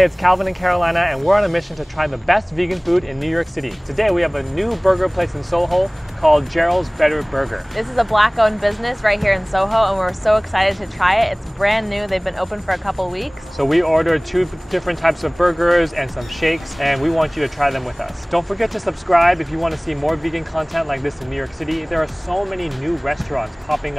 Hey, it's Calvin and Carolina, and we're on a mission to try the best vegan food in New York City. Today, we have a new burger place in Soho called Jerrell's Betr Brgr. This is a black owned business right here in Soho, and we're so excited to try it. It's brand new, they've been open for a couple weeks. So, we ordered two different types of burgers and some shakes, and we want you to try them with us. Don't forget to subscribe if you want to see more vegan content like this in New York City. There are so many new restaurants popping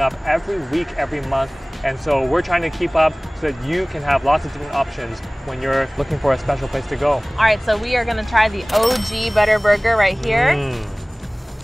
up every week, every month. And so we're trying to keep up so that you can have lots of different options when you're looking for a special place to go. All right, so we are gonna try the OG Better Burger right here. Mm.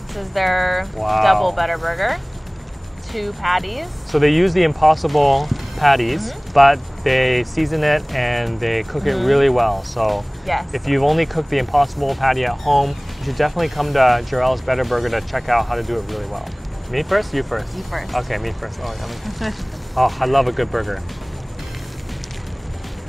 This is their Wow. double Better Burger. Two patties. So they use the impossible patties, Mm-hmm. but they season it and they cook it really well. So Yes. if you've only cooked the impossible patty at home, you should definitely come to Jerrell's Betr Brgr to check out how to do it really well. Me first? You first? You first. Okay, me first. Oh, yummy. oh, I love a good burger.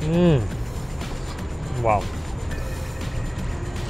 Mmm. Wow.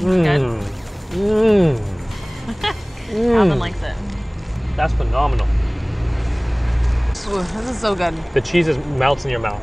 Mmm. Mmm. Calvin likes it. That's phenomenal. Ooh, this is so good. The cheese is melts in your mouth.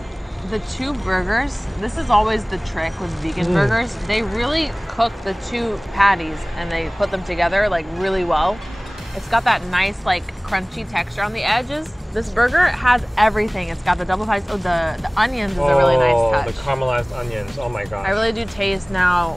The two burgers, this is always the trick with vegan Mm. burgers. They really cook the two patties and they put them together like really well. It's got that nice like crunchy texture on the edges. This burger has everything. It's got the double pies. Oh, the, the onions is a really nice Oh, touch. The caramelized onions. Oh my god. I really do taste now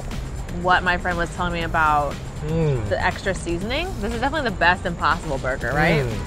what my friend was telling me about Mm. the extra seasoning. This is definitely the best Impossible burger, right? Mm.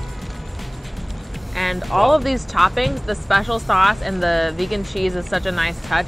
And all of these toppings, the special sauce and the vegan cheese is such a nice touch.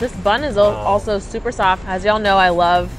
This bun is Wow. also super soft. As y'all know, I love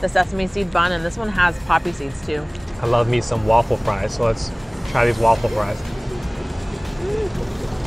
the sesame seed bun, and this one has poppy seeds too. I love me some waffle fries, so let's try these waffle fries.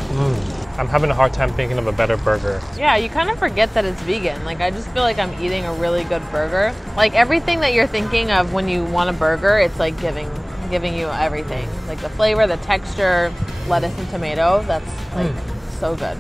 Mm. I'm having a hard time thinking of a better burger. Yeah, you kind of forget that it's vegan. Like, I just feel like I'm eating a really good burger. Like, everything that you're thinking of when you want a burger, it's like giving giving you everything. Like the flavor, the texture, lettuce and tomato. That's like so good.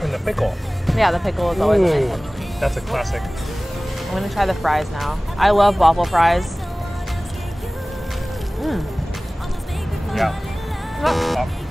And the pickle. Yeah, the pickle is always a nice Ooh. That's a classic. I'm gonna try the fries now. I love waffle fries. Yeah.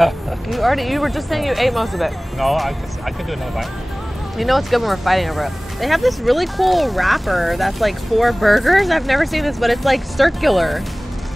You already you were just saying you ate most of it. No, I could, I could do another bite. You know it's good when we're fighting over it. They have this really cool wrapper that's like four burgers. I've never seen this, but it's like circular.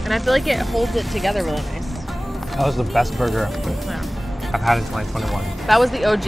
And I feel like it holds it together really nice. That was the best burger Yeah. I've had in 2021. That was the OG.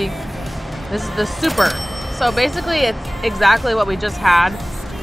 This is the super. So basically it's exactly what we just had,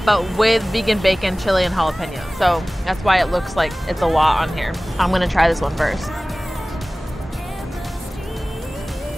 but with vegan bacon, chili, and jalapeno. So that's why it looks like it's a lot on here. I'm gonna try this one first.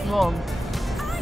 Whoa.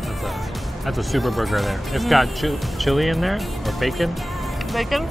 That's a, that's a super burger there. It's got mm. chi- chili in there, or bacon. bacon,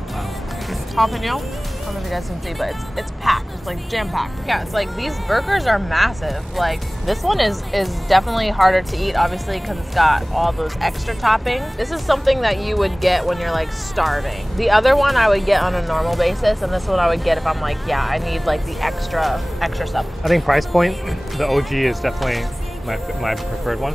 jalapeno. I don't know if you guys can see, but it's it's packed. It's like jam packed. Yeah, it's like these burgers are massive. Like this one is is definitely harder to eat, obviously, because it's got all those extra toppings. This is something that you would get when you're like starving. The other one I would get on a normal basis, and this one I would get if I'm like, yeah, I need like the extra extra stuff. I think price point, the OG is definitely my, my preferred one.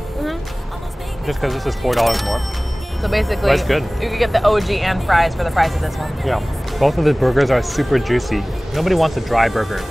Mm-hmm. Just because this is $4 more. So basically, That's good. you could get the OG and fries for the price of this one. Yeah. Both of the burgers are super juicy. Nobody wants a dry burger.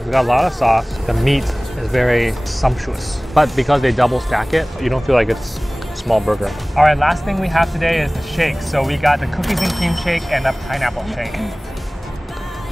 It's got a lot of sauce. The meat is very sumptuous. But because they double stack it, you don't feel like it's a small burger. All right, last thing we have today is the shake. So we got the cookies and cream shake and the pineapple shake.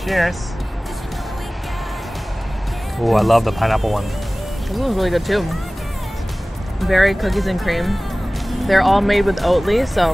Cheers. Ooh, I love the pineapple one. This one's really good too. Very cookies and cream. They're all made with Oatly, so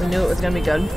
we knew it was gonna be good.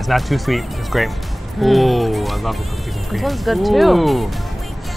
It's not too sweet. It's great. Ooh, I love the cookies and cream. Hmm. one's good too.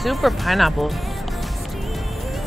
Super pineapple.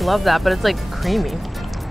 Love that, but it's like creamy.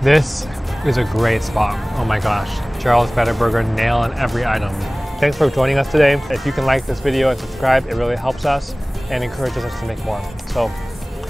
This is a great spot. Oh my gosh. Jerrell's Betr Brgr nail on every item. Thanks for joining us today. If you can like this video and subscribe, it really helps us and encourages us to make more. So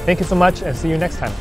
thank you so much and see you next time.